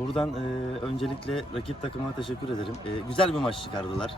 Buradan e, öncelikle rakip takıma teşekkür ederim. E, güzel bir maç çıkardılar.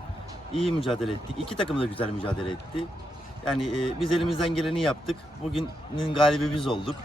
İyi mücadele ettik. İki takım da güzel mücadele etti. Yani e, biz elimizden geleni yaptık. Bugünün galibi biz olduk.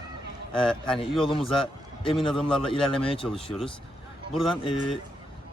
E, yani yolumuza emin adımlarla ilerlemeye çalışıyoruz. Buradan e,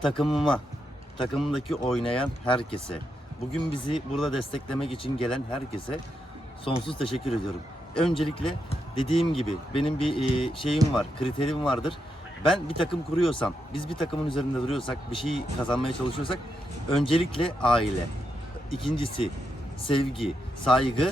takımıma, takımımdaki oynayan herkese, bugün bizi burada desteklemek için gelen herkese sonsuz teşekkür ediyorum. Öncelikle dediğim gibi benim bir e, şeyim var, kriterim vardır. Ben bir takım kuruyorsam, biz bir takımın üzerinde duruyorsak, bir şey kazanmaya çalışıyorsak öncelikle aile. İkincisi sevgi, saygı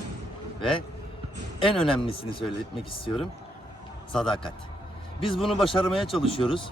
ve en önemlisini söyletmek istiyorum. Sadakat. Biz bunu başarmaya çalışıyoruz.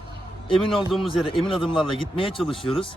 Emin olduğumuz yere emin adımlarla gitmeye çalışıyoruz.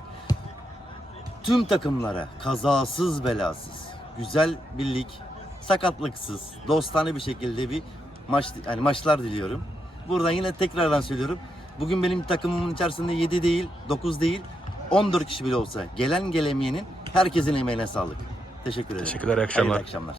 Tüm takımlara kazasız belasız, güzel birlik, sakatlıksız, dostane bir şekilde bir maç yani maçlar diliyorum. Buradan yine tekrardan söylüyorum. Bugün benim takımımın içerisinde 7 değil, 9 değil, 14 kişi bile olsa gelen gelemeyenin herkesin emeğine sağlık. Teşekkür ederim. Teşekkürler, iyi akşamlar. Hayırlı akşamlar.